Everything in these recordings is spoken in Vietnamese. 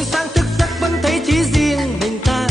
mỗi sáng thức giấc vẫn thấy chỉ riêng mình ta.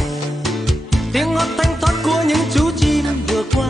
Tiếng hót thanh thoát của những chú chim vừa qua.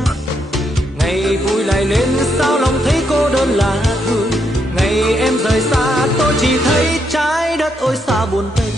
Ngày vui lại lên sao lòng thấy cô đơn là thường? ngày em rời xa, tôi chỉ thấy trái đất ôi xa buồn tê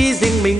chỉ riêng mình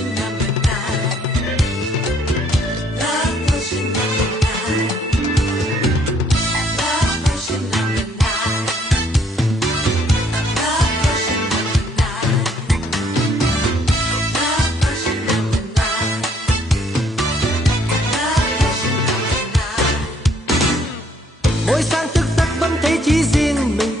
mỗi sáng thức giấc vẫn thấy chỉ riêng mình.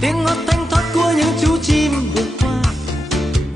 Tiếng ngót thanh thoát của những chú chim buồn qua.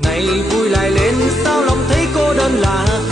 Ngày vui lại lên, sao lòng thấy cô đơn lạc